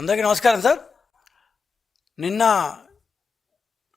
అందరికీ నమస్కారం సార్. నిన్న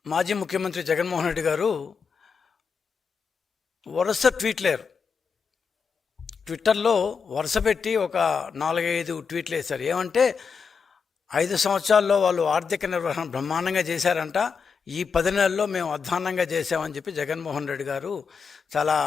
మాజీ ముఖ్యమంత్రి జగన్మోహన్ రెడ్డి గారు వరుస ట్వీట్లేరు. ట్విట్టర్లో వరుస పెట్టి ఒక నాలుగైదు ట్వీట్లు వేశారు ఏమంటే ఐదు సంవత్సరాల్లో వాళ్ళు ఆర్థిక నిర్వహణ బ్రహ్మాండంగా చేశారంట. ఈ పది నెలల్లో మేము అధ్వాన్నంగా చేసామని చెప్పి జగన్మోహన్ రెడ్డి గారు చాలా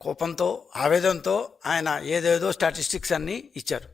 కోపంతో ఆవేదనతో ఆయన ఏదేదో స్టాటిస్టిక్స్ అన్నీ ఇచ్చారు.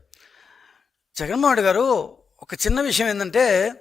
జగన్మోహన్ గారు ఒక చిన్న విషయం ఏంటంటే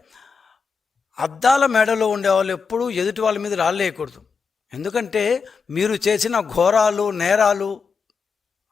అద్దాల మేడలో ఉండేవాళ్ళు ఎప్పుడూ ఎదుటి వాళ్ళ మీద రాళ్ళేయకూడదు ఎందుకంటే మీరు చేసిన ఘోరాలు నేరాలు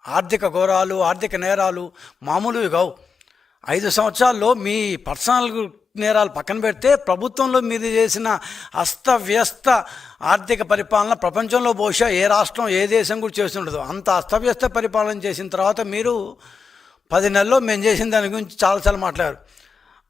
ఆర్థిక ఘోరాలు ఆర్థిక నేరాలు మామూలువి కావు. ఐదు సంవత్సరాల్లో మీ పర్సనల్ నేరాలు పక్కన పెడితే ప్రభుత్వంలో మీరు చేసిన అస్తవ్యస్త ఆర్థిక పరిపాలన ప్రపంచంలో బహుశా ఏ రాష్ట్రం ఏ దేశం కూడా చేస్తుండదు. అంత అస్తవ్యస్త పరిపాలన చేసిన తర్వాత మీరు పది నెలల్లో మేము చేసిన దాని గురించి చాలాసార్లు మాట్లాడారు.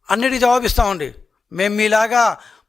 అన్నిటికీ జవాబిస్తామండి మేము మీలాగా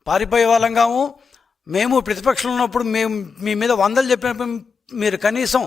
పారిపోయే వాళ్ళం కాము మేము ప్రతిపక్షంలో ఉన్నప్పుడు మేము మీ మీద వందలు చెప్పినప్పుడు మీరు కనీసం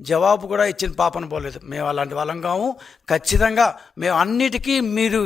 జవాబు కూడా ఇచ్చిన పాపన పోలేదు. మేము అలాంటి వాళ్ళం కాము ఖచ్చితంగా మేము అన్నిటికీ మీరు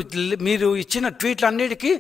మీరు ఇచ్చిన ట్వీట్లు అన్నిటికీ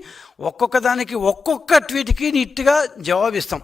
ఒక్కొక్క దానికి ఒక్కొక్క ట్వీట్కి నీట్గా జవాబిస్తాం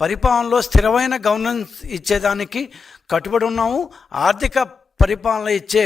పరిపాలనలో స్థిరమైన గవర్నెన్స్ ఇచ్చేదానికి కట్టుబడి ఉన్నాము. ఆర్థిక పరిపాలన ఇచ్చే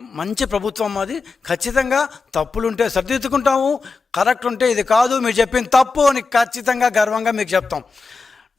మంచి ప్రభుత్వం అది. ఖచ్చితంగా తప్పులుంటే సరిదిద్దుకుంటాము. కరెక్ట్ ఉంటే ఇది కాదు మీరు చెప్పిన తప్పు అని ఖచ్చితంగా గర్వంగా మీకు చెప్తాం.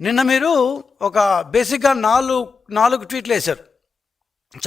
నిన్న మీరు ఒక బేసిక్గా నాలుగు నాలుగు ట్వీట్లు వేశారు.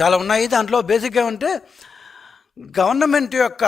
చాలా ఉన్నాయి. దాంట్లో బేసిక్గా ఉంటే గవర్నమెంట్ యొక్క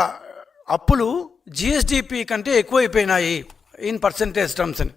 అప్పులు జిఎస్డిపి కంటే ఎక్కువైపోయినాయి ఇన్ పర్సంటేజ్ టర్మ్స్ అని.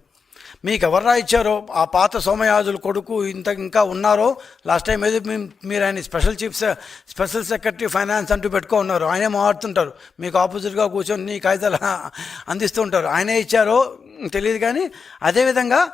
మీకు ఎవరు ఇచ్చారో? ఆ పాత సోమయాజుల కొడుకు ఇంత ఇంకా ఉన్నారో? లాస్ట్ టైం ఏదో మీరు ఆయన special chief special secretary finance అంటూ పెట్టుకో ఉన్నారు. ఆయనే మాట్లాడుతుంటారు. మీకు ఆపోజిట్గా కూర్చొని నీ కాగితాలు అందిస్తూ ఉంటారు. ఆయనే ఇచ్చారో? తెలియదు కానీ అదేవిధంగా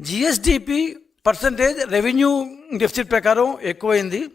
జిఎస్డిపి పర్సంటేజ్ రెవెన్యూ డెఫిసిట్ ప్రకారం ఎక్కువైంది.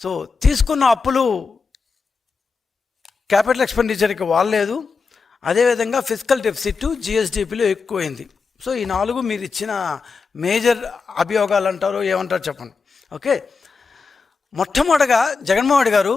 సో తీసుకున్న అప్పులు క్యాపిటల్ ఎక్స్పెండిచర్కి వాడలేదు. అదేవిధంగా ఫిజికల్ డెఫిసిట్ జిఎస్డిపిలో ఎక్కువైంది. సో ఈ నాలుగు మీరు ఇచ్చిన మేజర్ అభియోగాలు అంటారు ఏమంటారు చెప్పండి. ఓకే? మొట్టమొదటగా జగన్మోహన్ రెడ్డి గారు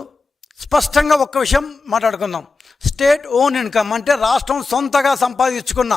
స్పష్టంగా ఒక్క విషయం మాట్లాడుకుందాం. స్టేట్ ఓన్ ఇన్కమ్ అంటే రాష్ట్రం సొంతగా సంపాదించుకున్న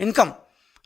ఇన్కమ్.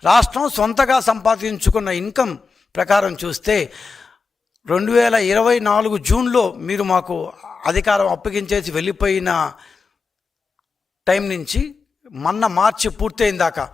రాష్ట్రం సొంతగా సంపాదించుకున్న ఇన్కమ్ ప్రకారం చూస్తే రెండు వేల ఇరవై నాలుగు జూన్లో మీరు మాకు అధికారం అప్పగించేసి వెళ్ళిపోయిన టైం నుంచి మొన్న మార్చి పూర్తయిన దాకా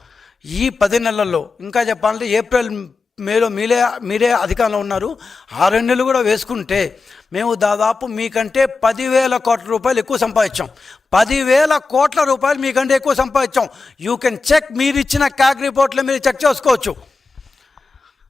ఈ పది నెలల్లో ఇంకా చెప్పాలంటే ఏప్రిల్ మేలో మీరే మీరే అధికారంలో ఉన్నారు. ఆ రెండు నెలలు కూడా వేసుకుంటే మేము దాదాపు మీకంటే పదివేల కోట్ల రూపాయలు ఎక్కువ సంపాదించాం. పదివేల కోట్ల రూపాయలు మీకంటే ఎక్కువ సంపాదించాం. యూ కెన్ చెక్ మీరు ఇచ్చిన క్యాగ్ రిపోర్ట్లో మీరు చెక్ చేసుకోవచ్చు.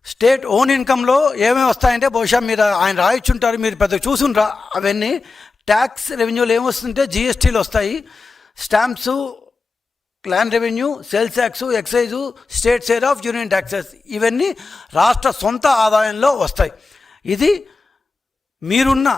స్టేట్ ఓన్ ఇన్కంలో ఏమేమి వస్తాయంటే బహుశా మీరు ఆయన రాయిచ్చుంటారు మీరు పెద్ద చూసుండ్రా అవన్నీ. ట్యాక్స్ రెవెన్యూలు ఏమొస్తుంటే జిఎస్టీలు వస్తాయి. Stamps land revenue sales tax excise state share of union taxes ఇవన్నీ రాష్ట్ర సొంత ఆదాయంలో వస్తాయి. ఇది మీరున్న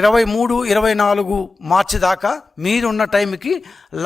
ఇరవై మూడు ఇరవై నాలుగు మార్చి దాకా మీరున్న టైంకి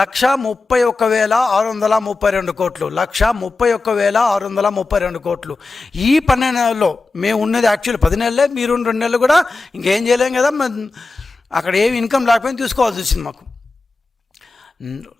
లక్ష ముప్పై ఒక్క వేల ఆరు వందల ముప్పై రెండు కోట్లు లక్ష ముప్పై ఒక్క వేల ఆరు వందల ముప్పై రెండు కోట్లు. ఈ పన్నెండు నెలల్లో మేము ఉన్నది యాక్చువల్ పది నెలలే మీరు రెండు నెలలు కూడా ఇంకేం చేయలేం కదా అక్కడ ఏమి ఇన్కమ్ లేకపోయినా తీసుకోవాల్సి వచ్చింది మాకు.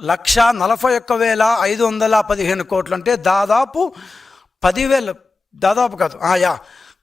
లక్ష నలభై ఒక్క వేల ఐదు వందల పదిహేను కోట్లు అంటే దాదాపు పదివేల దాదాపు కాదు. ఆ, యా.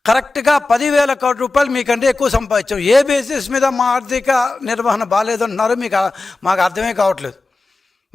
కరెక్ట్గా పదివేల కోట్ల రూపాయలు మీకంటే ఎక్కువ సంపాదించాం. ఏ బేసిస్ మీద మా ఆర్థిక నిర్వహణ బాగాలేదంటున్నారో మీకు మాకు అర్థమే కావట్లేదు.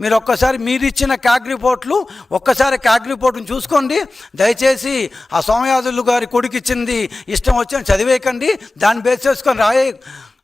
మీరు ఒక్కసారి మీరిచ్చిన క్యాగ్ రిపోర్ట్లు ఒక్కసారి క్యాగ్ రిపోర్ట్ని చూసుకోండి. దయచేసి ఆ సోమయాజులు గారి కొడుకు ఇచ్చింది ఇష్టం వచ్చిన చదివేయకండి. దాన్ని బేస్ చేసుకొని రాయ.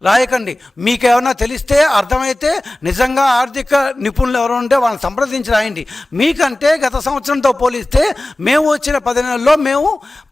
రాయకండి. మీకు ఏమైనా తెలిస్తే అర్థమైతే నిజంగా ఆర్థిక నిపుణులు ఎవరు ఉంటే వాళ్ళని సంప్రదించి రాయండి. మీకంటే గత సంవత్సరంతో పోలిస్తే మేము వచ్చిన పది నెలల్లో మేము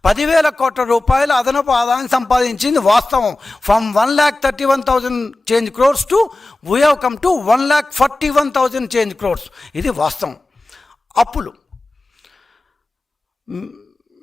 పదివేల కోట్ల రూపాయల అదనపు ఆదాయం సంపాదించింది వాస్తవం. From one lakh thirty one thousand change crores to we have come to one lakh forty one thousand change crores ఇది వాస్తవం. అప్పులు.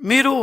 మీరు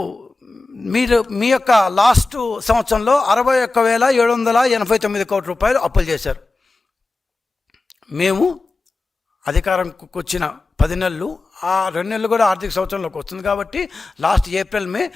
మీరు మీ యొక్క లాస్ట్ సంవత్సరంలో అరవై ఒక్క వేల ఏడు వందల ఎనభై తొమ్మిది కోట్ల రూపాయలు అప్పులు చేశారు. మేము అధికారంకి వచ్చిన పది నెలలు ఆ రెండు నెలలు కూడా ఆర్థిక సంవత్సరంలోకి వస్తుంది కాబట్టి లాస్ట్ ఏప్రిల్ మే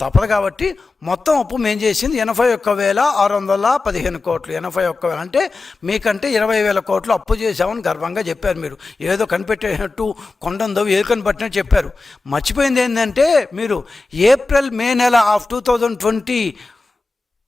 తప్పదు కాబట్టి మొత్తం అప్పు మేము చేసింది ఎనభై ఒక్క వేల ఆరు వందల పదిహేను కోట్లు. ఎనభై ఒక్క వేల అంటే మీకంటే ఇరవై వేల కోట్లు అప్పు చేశామని గర్వంగా చెప్పారు మీరు. ఏదో కనిపెట్టేటట్టు కొండందో ఏదో కనిపెట్టినట్టు చెప్పారు. మర్చిపోయింది ఏంటంటే మీరు ఏప్రిల్ మే నెల of two thousand twenty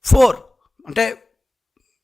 four అంటే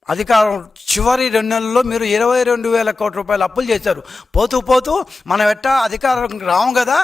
అధికారం చివరి రెండు నెలల్లో మీరు ఇరవై రెండు వేల కోట్ల రూపాయలు అప్పులు చేశారు. పోతూ పోతూ మనం ఎట్టా అధికారం రాము కదా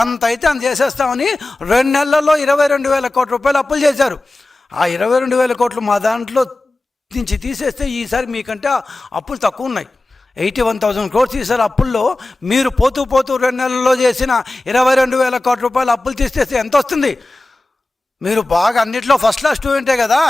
ఎంత అయితే అంత చేసేస్తామని రెండు నెలల్లో ఇరవై రెండు వేల కోట్ల రూపాయలు అప్పులు చేశారు. ఆ ఇరవై రెండు వేల కోట్లు మా దాంట్లో నుంచి తీసేస్తే ఈసారి మీకంటే అప్పులు తక్కువ ఉన్నాయి. ఎయిటీ వన్ థౌజండ్ క్రోర్స్ తీసారు అప్పుల్లో. మీరు పోతూ పోతూ రెండు నెలల్లో చేసిన ఇరవై రెండు వేల కోట్ల రూపాయలు అప్పులు తీసేస్తే ఎంత వస్తుంది మీరు బాగా అన్నిట్లో ఫస్ట్ క్లాస్ స్టూడెంటే కదా.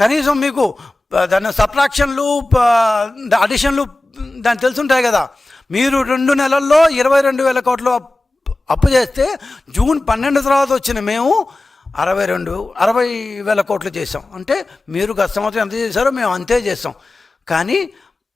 కనీసం మీకు దాని సబ్ట్రాక్షన్లు అడిషన్లు దాన్ని తెలుసుంటాయి కదా. మీరు రెండు నెలల్లో ఇరవై రెండు వేల కోట్లు అప్పు చేస్తే జూన్ పన్నెండు తర్వాత వచ్చిన మేము అరవై రెండు అరవై వేల కోట్లు చేసాం అంటే మీరు గత సంవత్సరం ఎంత చేశారో మేము అంతే చేస్తాం. కానీ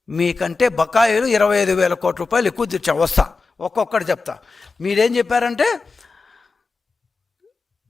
మీకంటే బకాయిలు ఇరవై ఐదు వేల కోట్ల రూపాయలు ఎక్కువ తెచ్చాం. వస్తా ఒక్కొక్కటి చెప్తా. మీరేం చెప్పారంటే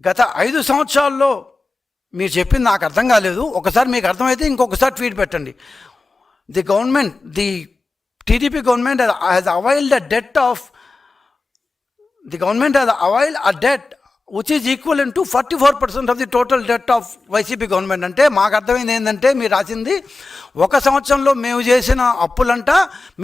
గత ఐదు సంవత్సరాల్లో మీరు చెప్పింది నాకు అర్థం కాలేదు. ఒకసారి మీకు అర్థమైతే ఇంకొకసారి ట్వీట్ పెట్టండి. The government the TDP government has availed the debt of the government has avail a debt which is equal to forty four percent of the total debt of YCP government అంటే మాకు అర్థమైంది ఏంటంటే మీరు రాసింది ఒక సంవత్సరంలో మేము చేసిన అప్పులంట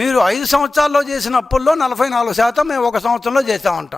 మీరు ఐదు సంవత్సరాల్లో చేసిన అప్పుల్లో నలభై నాలుగు శాతం మేము ఒక సంవత్సరంలో చేసామంట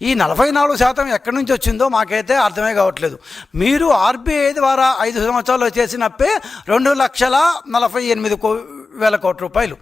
ఈ నలభై నాలుగు శాతం ఎక్కడి నుంచి వచ్చిందో మాకైతే అర్థమే కావట్లేదు. మీరు ఆర్బీఐ ద్వారా ఐదు సంవత్సరాలు చేసిన అప్పే రెండు లక్షల నలభై ఎనిమిది కో వేల కోట్ల రూపాయలు.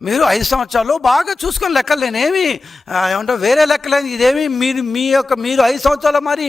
మీరు ఐదు సంవత్సరాలు బాగా చూసుకొని లెక్కలు నేనేమి ఆ, ఏమంటారు వేరే లెక్కలేదు ఇదేమి మీరు మీ యొక్క మీరు ఐదు సంవత్సరాలు మరి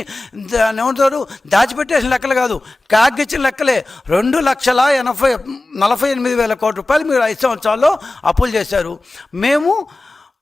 ఏమంటారు దాచిపెట్టేసిన లెక్కలు కాదు. కాగిచ్చిన లెక్కలే. రెండు లక్షల ఎనభై నలభై ఎనిమిది వేల కోట్ల రూపాయలు మీరు ఐదు సంవత్సరాల్లో అప్పులు చేశారు. మేము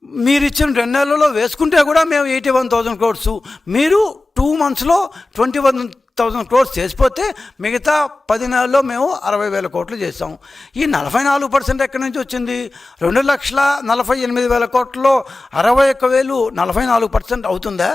మీరు ఇచ్చిన రెండు నెలల్లో వేసుకుంటే కూడా మేము ఎయిటీ వన్ థౌసండ్ క్రోడ్స్ మీరు టూ మంత్స్లో ట్వంటీ వన్ థౌసండ్ క్రోడ్స్ చేసిపోతే మిగతా పది నెలల్లో మేము అరవై వేల కోట్లు చేసాం ఈ నలభై నాలుగు పర్సెంట్ ఎక్కడి నుంచి వచ్చింది? రెండు లక్షల నలభై ఎనిమిది వేల కోట్లలో అరవై ఒక్క వేలు నలభై నాలుగు పర్సెంట్ అవుతుందా?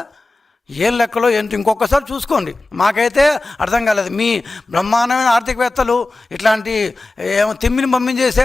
ఏం లెక్కలో ఏంటి ఇంకొకసారి చూసుకోండి. మాకైతే అర్థం కాలేదు. మీ బ్రహ్మాండమైన ఆర్థికవేత్తలు ఇట్లాంటి ఏమో తిమ్మిని పంపించేసే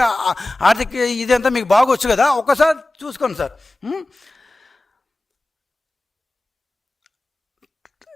ఆర్థిక ఇదంతా మీకు బాగొచ్చు కదా. ఒక్కసారి చూసుకోండి సార్.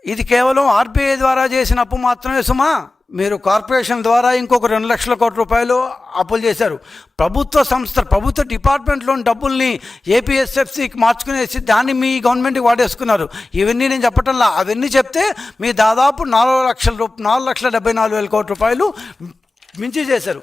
ఇది కేవలం ఆర్బీఐ ద్వారా చేసిన అప్పు మాత్రమే సుమా? మీరు కార్పొరేషన్ ద్వారా ఇంకొక రెండు లక్షల కోట్ల రూపాయలు అప్పులు చేశారు. ప్రభుత్వ సంస్థ ప్రభుత్వ డిపార్ట్మెంట్లోని డబ్బుల్ని ఏపీఎస్ఎఫ్సికి మార్చుకునేసి దాన్ని మీ గవర్నమెంట్కి వాడేసుకున్నారు. ఇవన్నీ నేను చెప్పటంలా అవన్నీ చెప్తే మీ దాదాపు నాలుగు లక్షల రూప నాలుగు లక్షల డెబ్బై నాలుగు వేల కోట్ల రూపాయలు మించి చేశారు.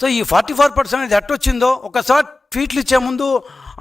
సో ఈ ఫార్టీ ఫోర్ పర్సెంట్ ఎట్టొచ్చిందో ఒకసారి ట్వీట్లు ఇచ్చే ముందు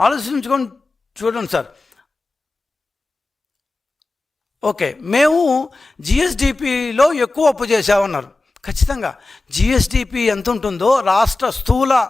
ఆలోచించుకొని చూడండి సార్. ఓకే మేము జిఎస్డిపిలో ఎక్కువ అప్పు చేసామన్నారు ఖచ్చితంగా. జిఎస్డిపి ఎంత ఉంటుందో రాష్ట్ర స్థూల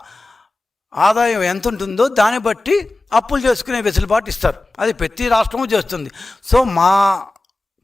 ఆదాయం ఎంత ఉంటుందో దాన్ని బట్టి అప్పులు చేసుకునే వెసులుబాటు ఇస్తారు. అది ప్రతి రాష్ట్రము చేస్తుంది. సో మా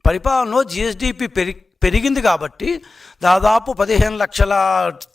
పరిపాలనలో జిఎస్డిపి పెరిగి పెరిగింది కాబట్టి దాదాపు పదిహేను లక్షల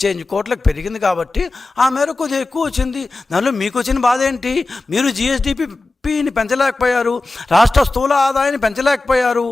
చేంజ్ కోట్లకు పెరిగింది కాబట్టి ఆ మేరకు కొద్దిగా ఎక్కువ వచ్చింది. దానిలో మీకు వచ్చిన బాధ ఏంటి? మీరు జిఎస్డిపిని పెంచలేకపోయారు రాష్ట్ర స్థూల ఆదాయాన్ని పెంచలేకపోయారు.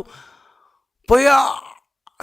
పోయి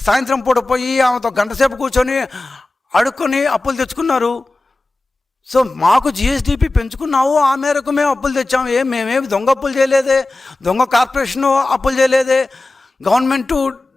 సాయంత్రం పూట పోయి ఆమెతో గంటసేపు కూర్చొని అడుక్కొని అప్పులు తెచ్చుకున్నారు. సో మాకు జిఎస్డిపి పెంచుకున్నావు ఆ మేరకు మేము అప్పులు తెచ్చాము ఏం మేమేమి దొంగ అప్పులు చేయలేదే దొంగ కార్పొరేషన్ అప్పులు చేయలేదే గవర్నమెంట్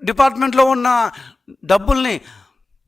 డిపార్ట్మెంట్లో ఉన్న డబ్బుల్ని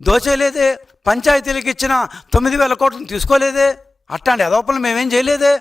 దోచేయలేదే పంచాయతీలకు ఇచ్చిన తొమ్మిది వేల కోట్లను తీసుకోలేదే అట్లాంటి అదోపలు మేమేం చేయలేదే?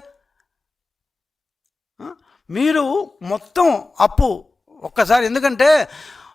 మీరు మొత్తం అప్పు ఒక్కసారి ఎందుకంటే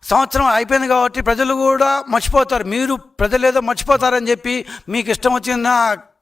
సంవత్సరం అయిపోయింది కాబట్టి ప్రజలు కూడా మర్చిపోతారు. మీరు ప్రజలు ఏదో మర్చిపోతారని చెప్పి మీకు ఇష్టం వచ్చిన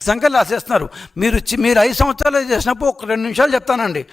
సంఖ్యలు రాసేస్తున్నారు. మీరు మీరు ఐదు సంవత్సరాలు చేసినప్పుడు ఒక రెండు నిమిషాలు చెప్తానండి.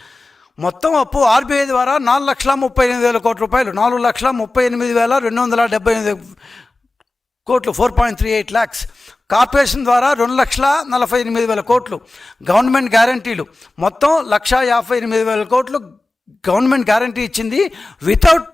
మొత్తం అప్పు ఆర్బీఐ ద్వారా నాలుగు లక్షల ముప్పై ఎనిమిది వేల కోట్ల రూపాయలు నాలుగు లక్షల ముప్పై ఎనిమిది వేల రెండు వందల డెబ్బై ఎనిమిది కోట్లు four point three eight lakhs. Corporation ద్వారా రెండు లక్షల నలభై ఎనిమిది వేల కోట్లు గవర్నమెంట్ గ్యారంటీలు. మొత్తం లక్ష యాభై ఎనిమిది వేల కోట్లు గవర్నమెంట్ గ్యారంటీ ఇచ్చింది. వితౌట్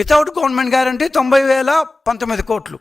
వితౌట్ గవర్నమెంట్ గ్యారంటీ తొంభై వేల పంతొమ్మిది కోట్లు.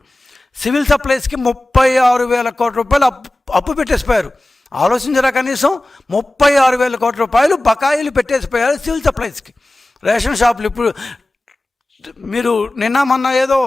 సివిల్ సప్లైస్కి ముప్పై ఆరు వేల కోట్ల రూపాయలు అప్పు అప్పు పెట్టేసిపోయారు. ఆలోచించరా కనీసం ముప్పై ఆరు వేల కోట్ల రూపాయలు బకాయిలు పెట్టేసిపోయారు సివిల్ సప్లైస్కి. రేషన్ షాపులు ఇప్పుడు మీరు నిన్న మొన్న ఏదో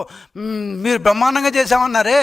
మీరు బ్రహ్మాండంగా చేశామన్నారే.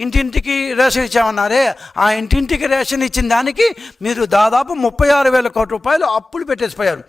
ఇంటింటికి రేషన్ ఇచ్చామన్నారే. ఆ ఇంటింటికి రేషన్ ఇచ్చిన దానికి మీరు దాదాపు ముప్పై ఆరు వేల కోట్ల రూపాయలు అప్పులు పెట్టేసిపోయారు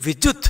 విద్యుత్.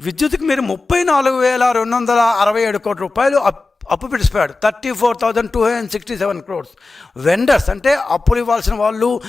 విద్యుత్కి మీరు ముప్పై నాలుగు వేల రెండు వందల అరవై ఏడు కోట్ల రూపాయలు అప్ అప్పు పిలిచిపోయాడు thirty four thousand two hundred sixty seven crores. Vendors అంటే అప్పులు ఇవ్వాల్సిన వాళ్ళు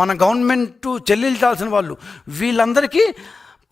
మన గవర్నమెంట్ చెల్లించాల్సిన వాళ్ళు వీళ్ళందరికీ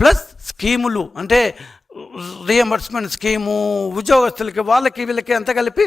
ప్లస్ స్కీములు అంటే రియంబర్స్మెంట్ స్కీము ఉద్యోగస్తులకి వాళ్ళకి వీళ్ళకి ఎంత కలిపి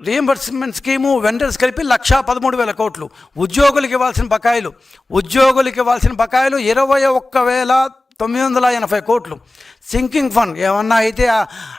రియంబర్స్మెంట్ స్కీము వెండర్స్ కలిపి లక్షా పదమూడు వేల కోట్లు. ఉద్యోగులకు ఇవ్వాల్సిన బకాయిలు. ఉద్యోగులకు ఇవ్వాల్సిన బకాయిలు ఇరవై ఒక్క వేల తొమ్మిది వందల ఎనభై కోట్లు. సింకింగ్ ఫండ్ ఏమన్నా అయితే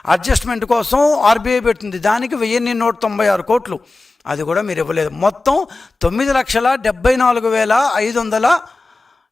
అడ్జస్ట్మెంట్ కోసం ఆర్బీఐ పెట్టింది. దానికి వెయ్యి నూట తొంభై ఆరు కోట్లు. అది కూడా మీరు ఇవ్వలేదు. మొత్తం తొమ్మిది లక్షల డెబ్బై నాలుగు వేల ఐదు వందల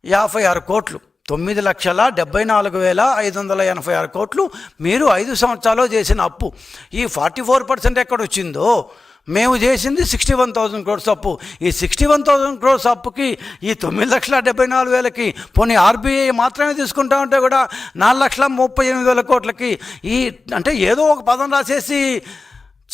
యాభై ఆరు కోట్లు. తొమ్మిది లక్షల డెబ్బై నాలుగు వేల ఐదు వందల ఎనభై ఆరు కోట్లు మీరు ఐదు సంవత్సరాలు చేసిన అప్పు. ఈ ఫార్టీ ఫోర్ పర్సెంట్ ఎక్కడ వచ్చిందో? మేము చేసింది సిక్స్టీ వన్ థౌసండ్ క్రోడ్స్ అప్పు. ఈ సిక్స్టీ వన్ థౌసండ్ క్రోడ్స్ అప్పుకి ఈ తొమ్మిది లక్షల డెబ్బై నాలుగు వేలకి పోనీ ఆర్బీఐ మాత్రమే తీసుకుంటా ఉంటే కూడా నాలుగు లక్షల ముప్పై ఎనిమిది వేల కోట్లకి ఈ అంటే ఏదో ఒక పదం రాసేసి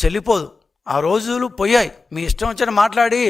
చెల్లిపోదు. ఆ రోజులు పోయాయి. మీ ఇష్టం వచ్చిన మాట్లాడి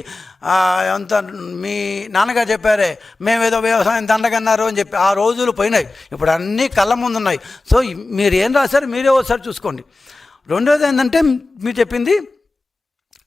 అంత మీ నాన్నగారు చెప్పారే మేమేదో వ్యవసాయం దండగన్నారు అని చెప్పి ఆ రోజులు పోయినాయి. ఇప్పుడు అన్నీ కళ్ళ ముందు ఉన్నాయి సో మీరు ఏం రాశారు మీరే ఒకసారి చూసుకోండి. రెండోది ఏంటంటే మీరు చెప్పింది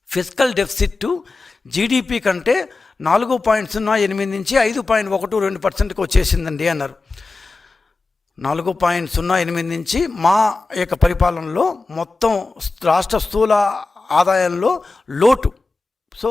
ఫిజికల్ డెఫిసిట్ జీడిపి కంటే నాలుగు పాయింట్ సున్నా ఎనిమిది నుంచి ఐదు పాయింట్ ఒకటి రెండు పర్సెంట్కి వచ్చేసిందండి అన్నారు. నాలుగు పాయింట్ సున్నా ఎనిమిది నుంచి మా యొక్క పరిపాలనలో మొత్తం రాష్ట్ర స్థూల ఆదాయంలో లోటు. సో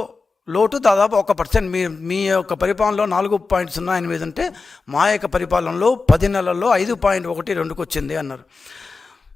లోటు దాదాపు ఒక పర్సెంట్. మీ మీ యొక్క పరిపాలనలో నాలుగు పాయింట్ సున్నా ఎనిమిది అంటే మా యొక్క పరిపాలనలో పది నెలల్లో ఐదు పాయింట్ ఒకటి రెండుకు వచ్చింది అన్నారు.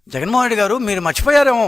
జగన్మోహన్ రెడ్డి గారు మీరు మర్చిపోయారేమో.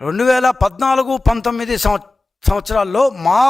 రెండు వేల పద్నాలుగు పంతొమ్మిది సంవ- సంవత్సరాల్లో మా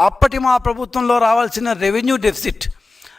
అప్పటి మా ప్రభుత్వంలో రావాల్సిన రెవెన్యూ డెఫిసిట్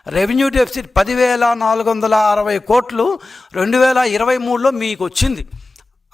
రెవెన్యూ డెఫిసిట్ పదివేల నాలుగు వందల అరవై కోట్లు రెండు వేల ఇరవై మూడులో మీకు వచ్చింది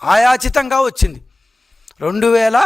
ఆయాచితంగా వచ్చింది. రెండు వేల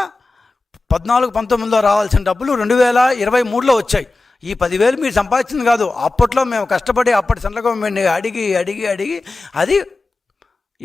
పద్నాలుగు పంతొమ్మిదిలో రావాల్సిన డబ్బులు రెండు వేల ఇరవై మూడులో వచ్చాయి. ఈ పదివేలు మీరు సంపాదించింది కాదు. అప్పట్లో మేము కష్టపడి అప్పటి సెంట్రల్ గవర్నమెంట్ని అడిగి అడిగి అడిగి అది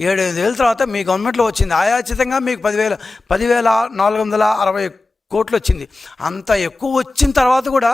ఏడు ఎనిమిది వేల తర్వాత మీ గవర్నమెంట్లో వచ్చింది. ఆయాచితంగా మీకు పదివేల పదివేల నాలుగు వందల అరవై కోట్లు వచ్చింది. అంత ఎక్కువ వచ్చిన తర్వాత కూడా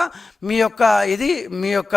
మీ యొక్క ఇది మీ యొక్క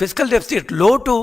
ఫిజికల్ డెఫిసిట్ లోటు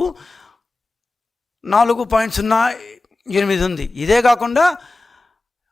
నాలుగు పాయింట్ సున్నా ఎనిమిది ఉంది. ఇదే కాకుండా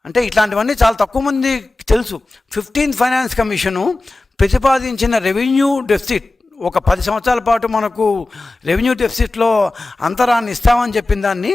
అంటే ఇట్లాంటివన్నీ చాలా తక్కువ మంది తెలుసు. ఫిఫ్టీన్త్ ఫైనాన్స్ కమిషను ప్రతిపాదించిన రెవెన్యూ డెఫిసిట్ ఒక పది సంవత్సరాల పాటు మనకు రెవెన్యూ డెఫిసిట్లో అంతరాన్ని ఇస్తామని చెప్పిన దాన్ని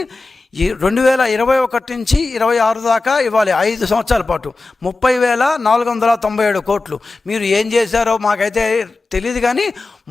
ఈ రెండు వేల ఇరవై ఒకటి నుంచి ఇరవై ఆరు దాకా ఇవ్వాలి ఐదు సంవత్సరాల పాటు. ముప్పై వేల నాలుగు వందల తొంభై ఏడు కోట్లు. మీరు ఏం చేశారో మాకైతే తెలియదు కానీ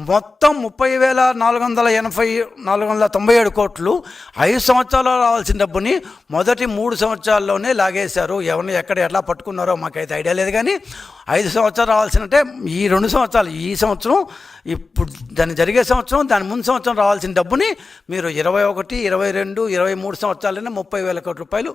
మొత్తం ముప్పై వేల నాలుగు వందల ఎనభై నాలుగు వందల తొంభై ఏడు కోట్లు ఐదు సంవత్సరాల్లో రావాల్సిన డబ్బుని మొదటి మూడు సంవత్సరాల్లోనే లాగేశారు. ఎవరిని ఎక్కడ ఎట్లా పట్టుకున్నారో మాకైతే ఐడియా లేదు కానీ ఐదు సంవత్సరాలు రావాల్సిన అంటే ఈ రెండు సంవత్సరాలు ఈ సంవత్సరం ఇప్పుడు దాని జరిగే సంవత్సరం దాని ముందు సంవత్సరం రావాల్సిన డబ్బుని మీరు ఇరవై ఒకటి ఇరవై రెండు ఇరవై మూడు సంవత్సరాలనే ముప్పై వేల కోట్ల రూపాయలు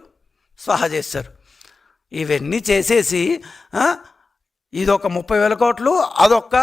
స్వాహా చేస్తారు ఇవన్నీ చేసేసి ఇది ఇదొక ముప్పై వేల కోట్లు అదొక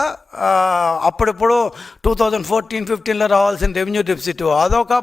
అప్పుడిప్పుడు అప్పుడప్పుడు టూ థౌజండ్ ఫోర్టీన్ ఫిఫ్టీన్లో రావాల్సిన రెవెన్యూ డెఫిసిట్. అదొక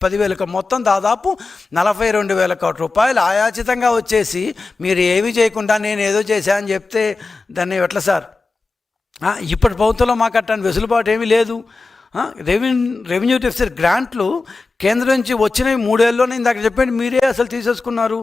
పదివేలకు మొత్తం దాదాపు నలభై రెండు వేల కోట్ల రూపాయలు ఆయాచితంగా వచ్చేసి మీరు ఏమి చేయకుండా నేను ఏదో చేశా చెప్తే దాన్ని ఎట్లా సార్? ఇప్పటి ప్రభుత్వంలో మాకు అట్లాంటి వెసులుబాటు ఏమీ లేదు. రెవెన్యూ రెవెన్యూ డెఫిసిట్ గ్రాంట్లు కేంద్రం నుంచి వచ్చినవి మూడేళ్ళలోనే ఇందాక చెప్పండి మీరే అసలు తీసేసుకున్నారు.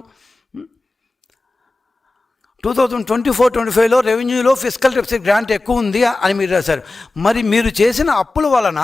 Two thousand twenty four twenty ఫైవ్లో రెవెన్యూలో ఫిజికల్ డెఫిసిట్ గ్రాంట్ ఎక్కువ ఉంది అని మీరు రాశారు. మరి మీరు చేసిన అప్పుల వలన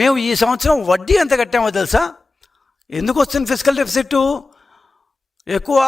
మేము ఈ సంవత్సరం వడ్డీ ఎంత కట్టామో తెలుసా? ఎందుకు వస్తుంది ఫిజికల్ డెఫిసిట్ ఎక్కువ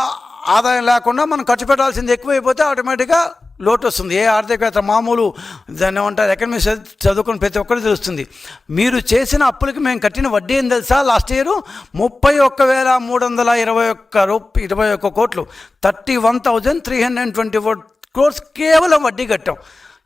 ఆదాయం లేకుండా మనం ఖర్చు పెట్టాల్సింది ఎక్కువైపోతే ఆటోమేటిక్గా లోటు వస్తుంది ఏ ఆర్థికవేత్త మామూలు దాన్ని ఏమంటారు ఎకనమిక్స్ చదువుకుని ప్రతి ఒక్కరు తెలుస్తుంది. మీరు చేసిన అప్పులకి మేము కట్టిన వడ్డీ ఏం తెలుసా? లాస్ట్ ఇయర్ ముప్పై ఒక్క వేల మూడు వందల ఇరవై ఒక్క రూపాయి ఇరవై ఒక్క కోట్లు. Thirty one thousand three hundred and twenty four crores కేవలం వడ్డీ కట్టాం.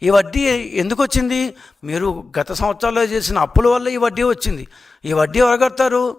ఈ వడ్డీ ఎందుకు వచ్చింది మీరు గత సంవత్సరాల్లో చేసిన అప్పుల వల్ల ఈ వడ్డీ వచ్చింది. ఈ వడ్డీ ఎవరు కడతారు?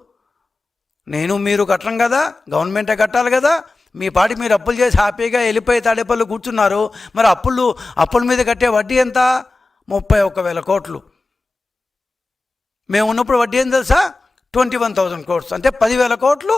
నేను మీరు కట్టడం కదా? గవర్నమెంటే కట్టాలి కదా? మీ పాటి మీరు అప్పులు చేసి హ్యాపీగా వెళ్ళిపోయి తాడేపల్లి కూర్చున్నారు. మరి అప్పులు అప్పుల మీద కట్టే వడ్డీ ఎంత? ముప్పై ఒక్క వేల కోట్లు. మేము ఉన్నప్పుడు వడ్డీ ఏం తెలుసా? Twenty one thousand crores. అంటే పదివేల కోట్లు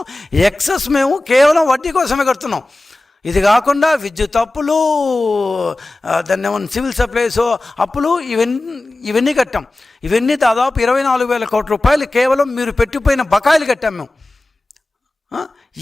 ఎక్సెస్ మేము కేవలం వడ్డీ కోసమే కడుతున్నాం. ఇది కాకుండా విద్యుత్ అప్పులు దాన్ని ఏమన్నా సివిల్ సప్లైస్ అప్పులు ఇవన్నీ ఇవన్నీ కట్టాం. ఇవన్నీ దాదాపు ఇరవై నాలుగు వేల కోట్ల రూపాయలు కేవలం మీరు పెట్టిపోయిన బకాయిలు కట్టాం మేము.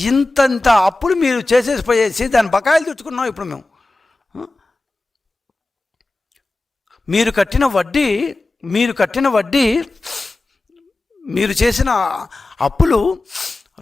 ఇంతంత అప్పులు మీరు చేసేసి పోయేసి దాని బకాయిలు తెచ్చుకున్నాం ఇప్పుడు మేము. మీరు కట్టిన వడ్డీ మీరు కట్టిన వడ్డీ మీరు చేసిన అప్పులు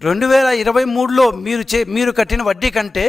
రెండు వేల ఇరవై మూడులో మీరు చే మీరు కట్టిన వడ్డీ కంటే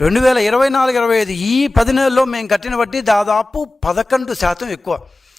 రెండు వేల ఇరవై నాలుగు ఇరవై ఐదు ఈ పది నెలల్లో మేము కట్టిన వడ్డీ దాదాపు పదకొండు శాతం ఎక్కువ.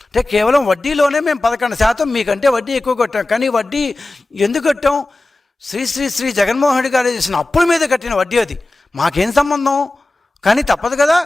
అంటే కేవలం వడ్డీలోనే మేము పదకొండు శాతం మీకంటే వడ్డీ ఎక్కువ కట్టాం. కానీ వడ్డీ ఎందుకు కట్టాం? శ్రీ శ్రీ శ్రీ జగన్మోహన్ రెడ్డి గారు చేసిన అప్పుల మీద కట్టిన వడ్డీ అది. మాకేం సంబంధం? కానీ తప్పదు కదా.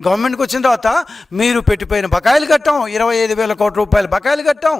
గవర్నమెంట్కి వచ్చిన తర్వాత మీరు పెట్టిపోయిన బకాయిలు కట్టాం ఇరవై ఐదు వేల కోట్ల రూపాయలు బకాయిలు కట్టాం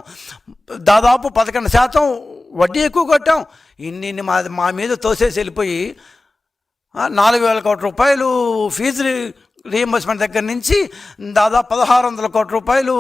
దాదాపు పదకొండు శాతం వడ్డీ ఎక్కువ కట్టాం. ఇన్ని ఇన్ని మా మా మీద తోసేసి వెళ్ళిపోయి నాలుగు వేల కోట్ల రూపాయలు ఫీజు రి- రీఎంబర్స్మెంట్ దగ్గర నుంచి దాదాపు పదహారు వందల కోట్ల రూపాయలు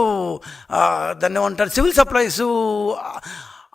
దాన్ని ఉంటారు సివిల్ సప్లైస్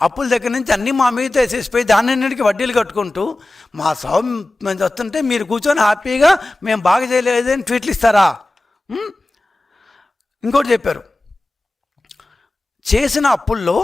అప్పుల దగ్గర నుంచి అన్నీ మా మీద వేసేసిపోయి దానిన్నిటికీ వడ్డీలు కట్టుకుంటూ మా సాగు వస్తుంటే మీరు కూర్చొని హ్యాపీగా మేము బాగా చేయలేదని ట్వీట్లు ఇస్తారా? ఇంకోటి చెప్పారు. చేసిన అప్పుల్లో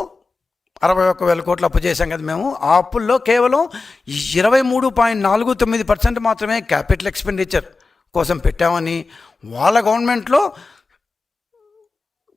అరవై ఒక్క వేల కోట్లు అప్పు చేశాం కదా మేము. ఆ అప్పుల్లో కేవలం ఇరవై మూడు పాయింట్ నాలుగు తొమ్మిది పర్సెంట్ మాత్రమే క్యాపిటల్ ఎక్స్పెండిచర్ కోసం పెట్టామని వాళ్ళ గవర్నమెంట్లో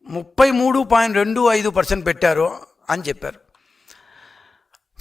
ముప్పై మూడు పాయింట్ రెండు ఐదు పర్సెంట్ పెట్టారు అని చెప్పారు.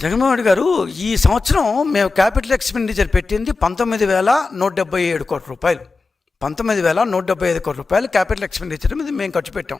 జగన్మోహన్ రెడ్డి గారు ఈ సంవత్సరం మేము క్యాపిటల్ ఎక్స్పెండిచర్ పెట్టింది పంతొమ్మిది వేల నూట డెబ్బై ఏడు కోట్ల రూపాయలు. పంతొమ్మిది వేల నూట డెబ్బై ఐదు కోట్ల రూపాయలు క్యాపిటల్ ఎక్స్పెండిచర్ మీద మేము ఖర్చు పెట్టాం.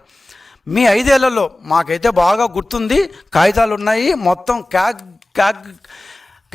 మీ ఐదేళ్ళలో మాకైతే బాగా గుర్తుంది కాగితాలు ఉన్నాయి మొత్తం క్యాగ్ క్యాగ్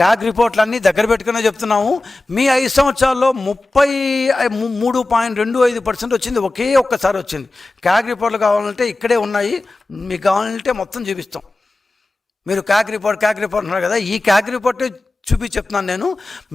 క్యాగ్ రిపోర్ట్లన్నీ దగ్గర పెట్టుకునే చెప్తున్నాము. మీ ఐదు సంవత్సరాల్లో ముప్పై మూడు పాయింట్ రెండు ఐదు పర్సెంట్ వచ్చింది ఒకే ఒక్కసారి వచ్చింది. క్యాగ్ రిపోర్ట్లు కావాలంటే ఇక్కడే ఉన్నాయి మీకు కావాలంటే మొత్తం చూపిస్తాం. మీరు కాకి రిపోర్ట్ కాకి రిపోర్ట్ అన్నారు కదా ఈ క్యాక్ రిపోర్ట్ చూపి చెప్తున్నాను నేను.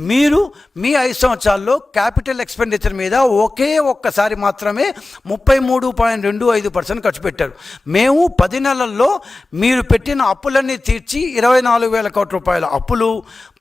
మీరు మీ ఐదు సంవత్సరాల్లో క్యాపిటల్ ఎక్స్పెండిచర్ మీద ఒకే ఒక్కసారి మాత్రమే ముప్పై మూడు పాయింట్ రెండు ఐదు పర్సెంట్ ఖర్చు పెట్టారు. మేము పది నెలల్లో మీరు పెట్టిన అప్పులన్నీ తీర్చి ఇరవై నాలుగు వేల కోట్ల రూపాయల అప్పులు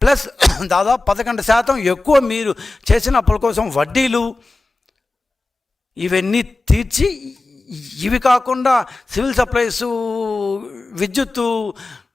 ప్లస్ దాదాపు పదకొండు శాతం ఎక్కువ మీరు చేసిన అప్పుల కోసం వడ్డీలు ఇవన్నీ తీర్చి ఇవి కాకుండా సివిల్ సప్లైస్ విద్యుత్తు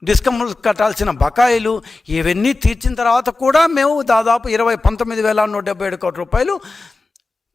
డిస్కమ్లు కట్టాల్సిన బకాయిలు ఇవన్నీ తీర్చిన తర్వాత కూడా మేము దాదాపు ఇరవై పంతొమ్మిది వేల నూట డెబ్బై ఏడు కోట్ల రూపాయలు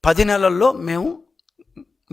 పది నెలల్లో మేము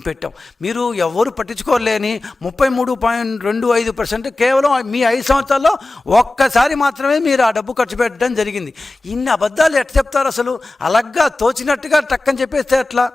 పెట్టాం. మీరు ఎవరు పట్టించుకోలేని ముప్పై మూడు పాయింట్ రెండు ఐదు పర్సెంట్ కేవలం మీ ఐదు సంవత్సరాల్లో ఒక్కసారి మాత్రమే మీరు ఆ డబ్బు ఖర్చు పెట్టడం జరిగింది. ఇన్ని అబద్ధాలు ఎట్లా చెప్తారు అసలు? అలగ్గా తోచినట్టుగా టక్కని చెప్పేస్తే ఎట్లా?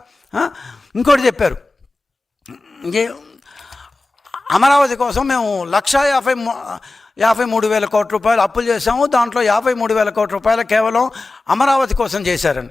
ఇంకోటి చెప్పారు. అమరావతి కోసం మేము లక్ష యాభై యాభై మూడు వేల కోట్ల రూపాయలు అప్పులు చేశాము. దాంట్లో యాభై మూడు వేల కోట్ల రూపాయలు కేవలం అమరావతి కోసం చేశారని.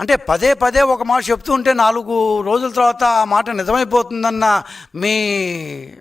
అంటే పదే పదే ఒక మాట చెప్తూ ఉంటే నాలుగు రోజుల తర్వాత ఆ మాట నిజమైపోతుందన్న మీ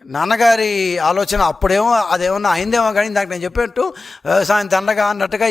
నాన్నగారి ఆలోచన అప్పుడేమో అదేమన్నా అయిందేమో కానీ దానికి నేను చెప్పినట్టు వ్యవసాయం దండగా అన్నట్టుగా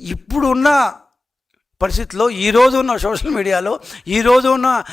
ఇప్పుడున్న పరిస్థితుల్లో ఈ ఉన్న సోషల్ మీడియాలో ఈ ఉన్న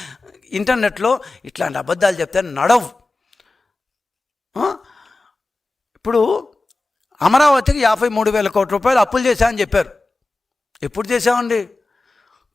ఇంటర్నెట్లో ఇట్లాంటి అబద్ధాలు చెప్తే నడవు. ఇప్పుడు అమరావతికి యాభై మూడు వేల కోట్ల రూపాయలు అప్పులు చేశామని చెప్పారు. ఎప్పుడు చేశామండి?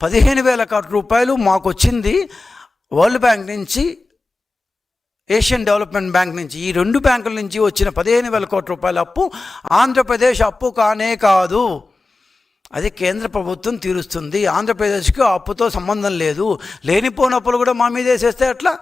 పదిహేను వేల కోట్ల రూపాయలు మాకు వచ్చింది వరల్డ్ బ్యాంక్ నుంచి ఏషియన్ డెవలప్మెంట్ బ్యాంక్ నుంచి. ఈ రెండు బ్యాంకుల నుంచి వచ్చిన పదిహేను వేల కోట్ల రూపాయల అప్పు ఆంధ్రప్రదేశ్ అప్పు కానే కాదు. అది కేంద్ర ప్రభుత్వం తీరుస్తుంది. ఆంధ్రప్రదేశ్కి ఆ అప్పుతో సంబంధం లేదు. లేనిపోని అప్పులు కూడా మా మీద వేసేస్తే అట్లా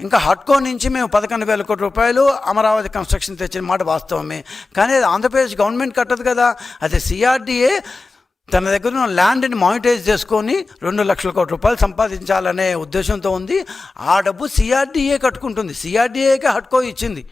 ఇంకా హట్కో నుంచి మేము పదకొండు వేల కోట్ల రూపాయలు అమరావతి కన్స్ట్రక్షన్ తెచ్చిన మాట వాస్తవమే. కానీ అది ఆంధ్రప్రదేశ్ గవర్నమెంట్ కట్టదు కదా. అది సిఆర్డీఏ తన దగ్గర ఉన్న ల్యాండ్ని మానిటైజ్ చేసుకొని రెండు లక్షల కోట్ల రూపాయలు సంపాదించాలనే ఉద్దేశంతో ఉంది. ఆ డబ్బు సిఆర్డీఏ కట్టుకుంటుంది. సిఆర్డీఏకే హట్కో ఇచ్చింది.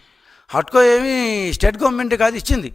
హట్కో ఏమి స్టేట్ గవర్నమెంట్ కాదు ఇచ్చింది.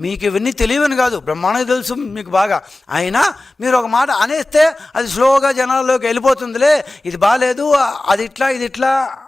మీకు ఇవన్నీ తెలియవని కాదు. బ్రహ్మాండంగా తెలుసు మీకు బాగా. అయినా మీరు ఒక మాట అనేస్తే అది స్లోగా జనాల్లోకి వెళ్ళిపోతుందిలే. ఇది బాగాలేదు అది ఇట్లా ఇది ఇట్లా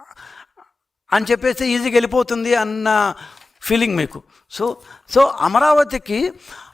అని చెప్పేసి ఈజీగా వెళ్ళిపోతుంది అన్న ఫీలింగ్ మీకు. సో సో అమరావతికి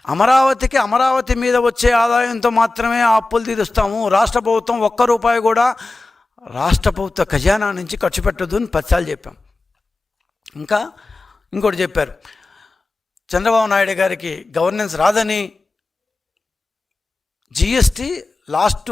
అమరావతికి అమరావతి మీద వచ్చే ఆదాయంతో మాత్రమే అప్పులు తీరుస్తాము. రాష్ట్ర ప్రభుత్వం ఒక్క రూపాయి కూడా రాష్ట్ర ప్రభుత్వ ఖజానా నుంచి ఖర్చు పెట్టదు అని పదిసార్లు చెప్పాం. ఇంకా ఇంకోటి చెప్పారు. చంద్రబాబు నాయుడు గారికి గవర్నెన్స్ రాదని జిఎస్టీ లాస్ట్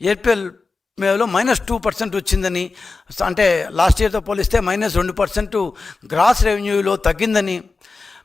ఏప్రిల్ మేలో మైనస్ టూ పర్సెంట్ వచ్చిందని అంటే లాస్ట్ ఇయర్తో పోలిస్తే మైనస్ రెండు పర్సెంట్ గ్రాస్ రెవెన్యూలో తగ్గిందని.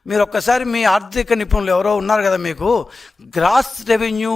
మీరు ఒక్కసారి మీ ఆర్థిక నిపుణులు ఎవరో ఉన్నారు కదా మీకు గ్రాస్ రెవెన్యూ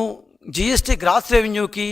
జిఎస్టీ గ్రాస్ రెవెన్యూకి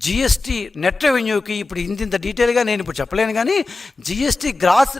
జిఎస్టీ నెట్ రెవెన్యూకి ఇప్పుడు ఇంత ఇంత డీటెయిల్గా నేను ఇప్పుడు చెప్పలేను కానీ జిఎస్టీ గ్రాస్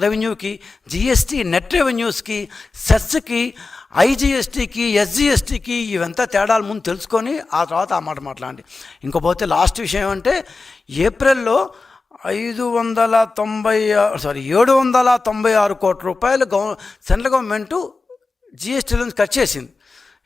రెవెన్యూకి జిఎస్టీ నెట్ రెవెన్యూస్కి సెస్కి ఐజిఎస్టీకి ఎస్జిఎస్టీకి ఇవంతా తేడాలు ముందు తెలుసుకొని ఆ తర్వాత ఆ మాట మాట్లాడండి. ఇంకపోతే లాస్ట్ విషయం అంటే ఏప్రిల్లో ఐదు వందల తొంభై సారీ ఏడు వందల తొంభై ఆరు కోట్ల రూపాయలు గవ సెంట్రల్ గవర్నమెంటు జిఎస్టీ నుంచి కట్ చేసింది.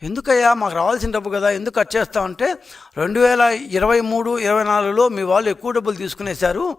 ఎందుకయ్యా? మాకు రావాల్సిన డబ్బు కదా ఎందుకు కట్ చేస్తామంటే రెండు వేల ఇరవై మూడు ఇరవై నాలుగులో మీ వాళ్ళు ఎక్కువ డబ్బులు తీసుకునేశారు.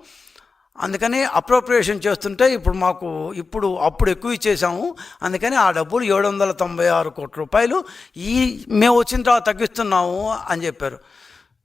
అందుకని అప్రోప్రియేషన్ చేస్తుంటే ఇప్పుడు మాకు ఇప్పుడు అప్పుడు ఎక్కువ ఇచ్చేసాము. అందుకని ఆ డబ్బులు ఏడు వందల తొంభై ఆరు కోట్ల రూపాయలు ఈ మేము వచ్చిన తర్వాత తగ్గిస్తున్నాము అని చెప్పారు.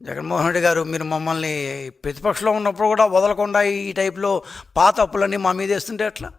జగన్మోహన్ రెడ్డి గారు మీరు మమ్మల్ని ప్రతిపక్షంలో ఉన్నప్పుడు కూడా వదలకుండా ఈ టైప్లో పాత అప్పులన్నీ మా మీద వేస్తుంటే ఎట్లా?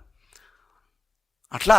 అట్లా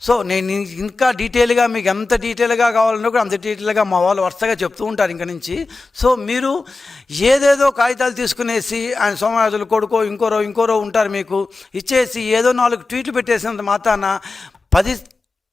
సో నేను ఇంకా డీటెయిల్గా మీకు ఎంత డీటెయిల్గా కావాలన్నా కూడా అంత డీటెయిల్గా మా వాళ్ళు వరుసగా చెప్తూ ఉంటారు ఇంక నుంచి. సో మీరు ఏదేదో కాగితాలు తీసుకునేసి ఆయన సోమరాజులు కొడుకో ఇంకోరో ఇంకోరో ఉంటారు మీకు ఇచ్చేసి ఏదో నాలుగు ట్వీట్లు పెట్టేసినంత మాత్రాన పది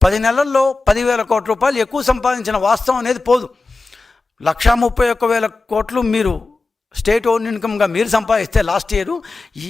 పది నెలల్లో పదివేల కోట్ల రూపాయలు ఎక్కువ సంపాదించిన వాస్తవం అనేది పోదు. లక్షా ముప్పై ఒక్క వేల కోట్లు మీరు స్టేట్ ఓన్ ఇన్కమ్గా మీరు సంపాదిస్తే లాస్ట్ ఇయర్ ఈ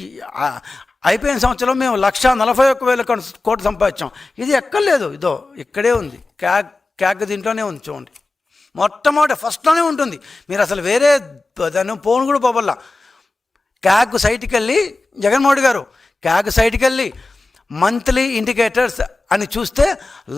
అయిపోయిన సంవత్సరం మేము లక్ష నలభై ఒక్క వేల కోట్లు సంపాదించాం. ఇది ఎక్కర్లేదు. ఇదో ఇక్కడే ఉంది. క్యాగ్ క్యాగ్ దీంట్లోనే ఉంది చూడండి. మొట్టమొదటి ఫస్ట్లోనే ఉంటుంది. మీరు అసలు వేరే దాన్ని ఫోన్ కూడా పోవల్లా క్యాగ్ సైట్కి వెళ్ళి జగన్మోహన్ గారు క్యాగ్ సైట్కి వెళ్ళి మంత్లీ ఇండికేటర్స్ అని చూస్తే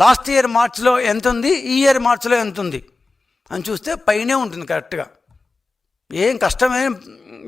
లాస్ట్ ఇయర్ మార్చ్లో ఎంత ఉంది ఈ ఇయర్ మార్చ్లో ఎంత ఉంది అని చూస్తే పైనే ఉంటుంది కరెక్ట్గా. ఏం కష్టమేం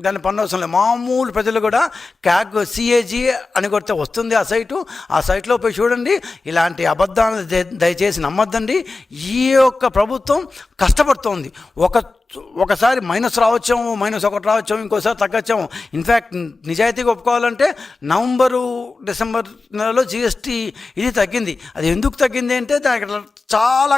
దాన్ని అవసరం లేదు. మామూలు ప్రజలు కూడా క్యాగ్ సిఏజీ అని కొడితే వస్తుంది ఆ సైటు. ఆ సైట్లో పోయి చూడండి ఇలాంటి అబద్ధాలను దయచేసి నమ్మద్దండి. ఈ యొక్క ప్రభుత్వం కష్టపడుతోంది. ఒక ఒకసారి మైనస్ రావచ్చాము మైనస్ ఒకటి రావచ్చాము ఇంకోసారి తగ్గచ్చాము. ఇన్ఫ్యాక్ట్ నిజాయితీగా ఒప్పుకోవాలంటే నవంబరు డిసెంబర్ నెలలో జిఎస్టీ ఇది తగ్గింది. అది ఎందుకు తగ్గింది అంటే దానికి చాలా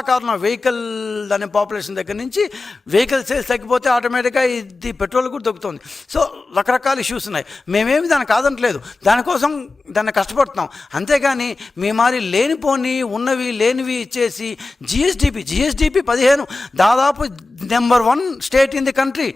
కారణం. వెహికల్ దాని పాపులేషన్ దగ్గర నుంచి వెహికల్ సేల్స్ తగ్గిపోతే ఆటోమేటిక్గా ఇది పెట్రోల్ కూడా తగ్గుతుంది. సో రకరకాల ఇష్యూస్ ఉన్నాయి. మేమేమి దాన్ని కాదంటలేదు. దానికోసం దాన్ని కష్టపడుతున్నాం. అంతేగాని మీ మరి లేనిపోని ఉన్నవి లేనివి ఇచ్చేసి జిఎస్డిపి జిఎస్డిపి పదిహేను. దాదాపు number one state in the country.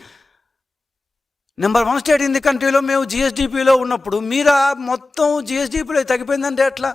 Number one state in the కంట్రీలో మేము జిఎస్డిపిలో ఉన్నప్పుడు మీరా మొత్తం జిఎస్డిపిలో తగ్గిపోయిందంటే ఎట్లా?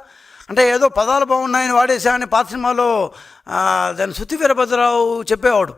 అంటే ఏదో పదాలు బాగున్నాయని వాడేసామని పాత సినిమాలో దాని శృతి వీరభద్రరావు చెప్పేవాడు.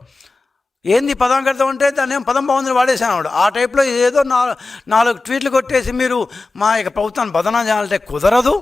ఏంది పదం కడతాం అంటే దాన్ని ఏం పదం బాగుందని వాడేసాడు ఆ టైప్లో ఏదో నాలుగు నాలుగు ట్వీట్లు కొట్టేసి మీరు మా యొక్క ప్రభుత్వాన్ని బదనా చేయాలంటే కుదరదు.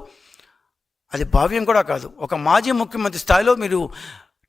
అది భావ్యం కూడా కాదు. ఒక మాజీ ముఖ్యమంత్రి స్థాయిలో మీరు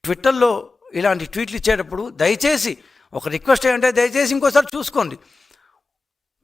ట్విట్టర్లో ఇలాంటి ట్వీట్లు ఇచ్చేటప్పుడు దయచేసి ఒక రిక్వెస్ట్ ఏంటంటే దయచేసి ఇంకోసారి చూసుకోండి.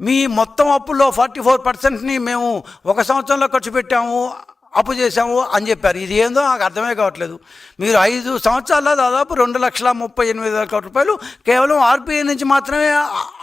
మీ మొత్తం అప్పుల్లో ఫార్టీ ఫోర్ పర్సెంట్ని మేము ఒక సంవత్సరంలో ఖర్చు పెట్టాము అప్పు చేశాము అని చెప్పారు. ఇది ఏందో నాకు అర్థమే కావట్లేదు. మీరు ఐదు సంవత్సరాల్లో దాదాపు రెండు లక్షల ముప్పై ఎనిమిది వేల కోట్ల రూపాయలు కేవలం ఆర్బీఐ నుంచి మాత్రమే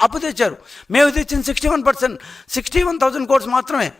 అప్పు తెచ్చారు. మేము తెచ్చిన sixty one percent sixty one thousand crores మాత్రమే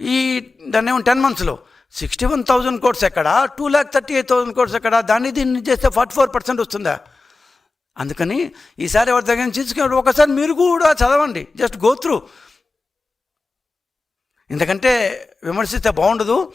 ఈ దాన్ని ఏమో టెన్ మంత్స్లో. సిక్స్టీ వన్ థౌజండ్ కోట్స్ ఎక్కడ? Two lakh thirty eight thousand crores ఎక్కడ? దాన్ని దీన్ని చేస్తే ఫార్టీ ఫోర్ పర్సెంట్ వస్తుందా? అందుకని ఈసారి ఎవరి దగ్గర నుంచి ఒకసారి మీరు కూడా చదవండి. జస్ట్ గోత్రు ఎందుకంటే విమర్శిస్తే బాగుండదు.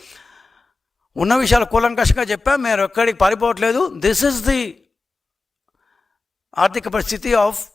ఉన్న విషయాలు కూలంకషంగా చెప్పా మీరు ఎక్కడికి పారిపోవట్లేదు. దిస్ ఇస్ ది ఆర్థిక పరిస్థితి ఆఫ్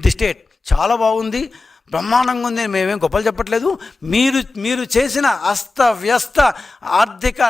ది స్టేట్ చాలా బాగుంది. బ్రహ్మాండంగా ఉంది మేమేం గొప్పలు చెప్పట్లేదు. మీరు మీరు చేసిన అస్తవ్యస్త ఆర్థిక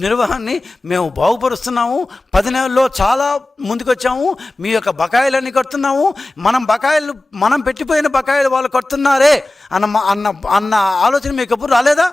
నిర్వహణని మేము బాగుపరుస్తున్నాము. పది నెలల్లో చాలా ముందుకొచ్చాము. మీ యొక్క బకాయిలన్నీ కడుతున్నాము. మనం బకాయిలు మనం పెట్టిపోయిన బకాయిలు వాళ్ళు కడుతున్నారే అన్న మా- అన్న అన్న ఆలోచన మీకు ఎప్పుడు రాలేదా?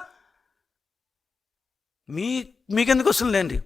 మీ మీకెందుకు వస్తుందండి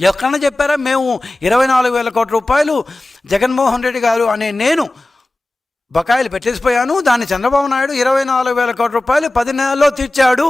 ఎక్కడన్నా చెప్పారా? మేము ఇరవై నాలుగు వేల కోట్ల రూపాయలు జగన్మోహన్ రెడ్డి గారు అనే నేను బకాయిలు పెట్టేసిపోయాను. దాన్ని చంద్రబాబు నాయుడు ఇరవై నాలుగు వేల కోట్ల రూపాయలు పది నెలల్లో తీర్చాడు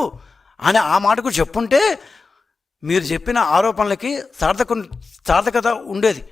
అని ఆ మాటకు చెప్పుంటే మీరు చెప్పిన ఆరోపణలకి సార్థక సార్థకత ఉండేది.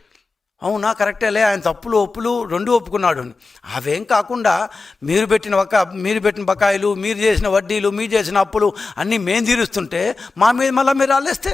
అవునా కరెక్టేలే ఆయన తప్పులు ఒప్పులు రెండు ఒప్పుకున్నాడు అని. అవేం కాకుండా మీరు పెట్టిన బకా మీరు పెట్టిన బకాయిలు మీరు చేసిన వడ్డీలు మీరు చేసిన అప్పులు అన్నీ మేము తీరుస్తుంటే మా మీద మళ్ళీ మీరు రాలేస్తే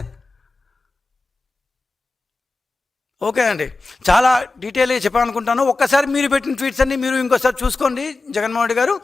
ఓకే అండి చాలా డీటెయిల్గా చెప్పాలనుకుంటాను. ఒక్కసారి మీరు పెట్టిన ట్వీట్స్ అన్ని మీరు ఇంకోసారి చూసుకోండి జగన్మోహన్ రెడ్డి గారు.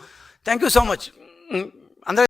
Thank you so much. అందరూ